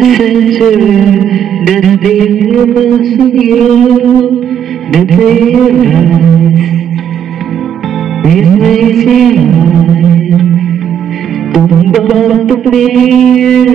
Adventure, the universe of you, the paradise, replacing life. Tumbang terpilih,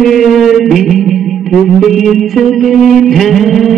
terpilih sekitar.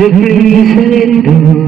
Every side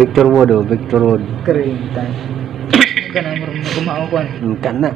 Victor Wood oh, Victor Wood. Keren tay. Bukan nomor rumah aku kan. Bukan nak.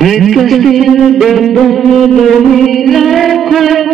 Hãy cho xin đừng bao đời lá quên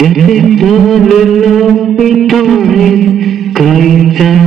Để đêm đó lên lòng bên tôi Cười ra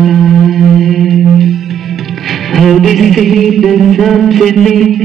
Hầu đi xin đừng dám xin đi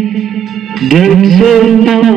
Đừng xuân tóc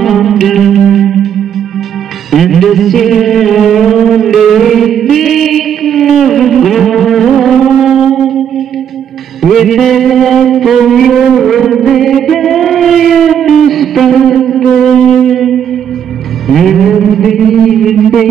be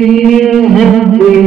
be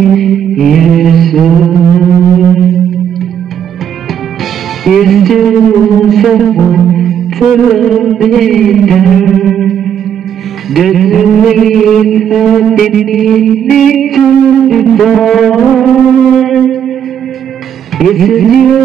is to someone love me down. Doesn't mean I didn't need to before. It's you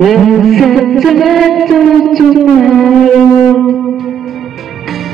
and sentimental.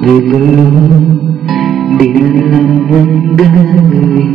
Galaw, di na lang ang gagawin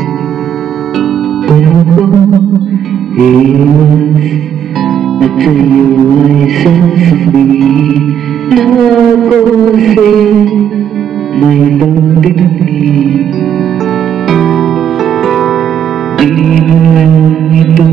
Pero kung iwas at sa'yo ay sasabihin Na ako sa'yo may pagdating Di na lang ito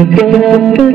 nagpapagdating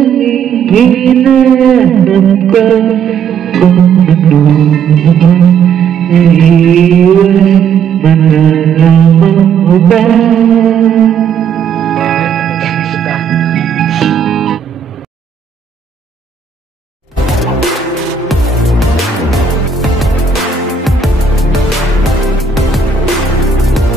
Kung ano